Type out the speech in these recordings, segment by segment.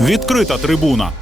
Відкрита трибуна.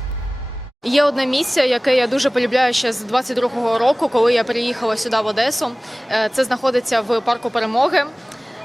Є одне місце, яке я дуже полюбляю ще з 22-го року, коли я приїхала сюди в Одесу. Е, Це знаходиться в парку перемоги.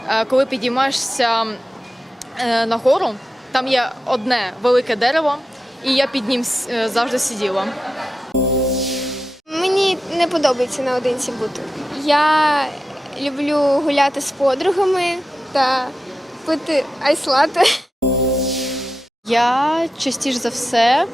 Е, Коли підіймаєшся е, на гору, там є одне велике дерево, і я під ним завжди сиділа. Мені не подобається наодинці бути. Я люблю гуляти з подругами та пити айслати. Я частіше за все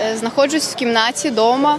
е, знаходжусь в кімнаті вдома,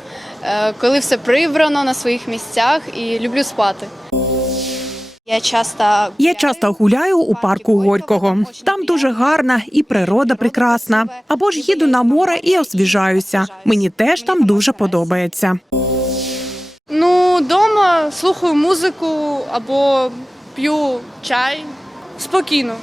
коли все прибрано на своїх місцях і люблю спати. Я часто Я часто гуляю у парку Горького. Там дуже гарна і природа прекрасна. Або ж їду на море і освіжаюся. Мені теж там дуже подобається. Ну, вдома слухаю музику або п'ю чай спокійно,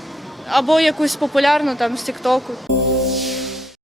або якусь популярну там з Тіктоку.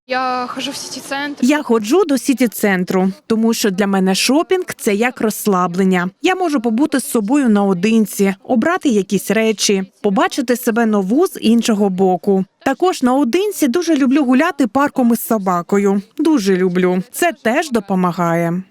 Я хожу в сіті центр. Я ходжу до сіті центру, тому що для мене шопінг це як розслаблення. Я можу побути з собою наодинці, обрати якісь речі, побачити себе нову з іншого боку. Також наодинці дуже люблю гуляти парком із собакою. Дуже люблю. Це теж допомагає.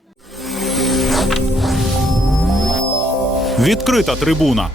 Відкрита трибуна.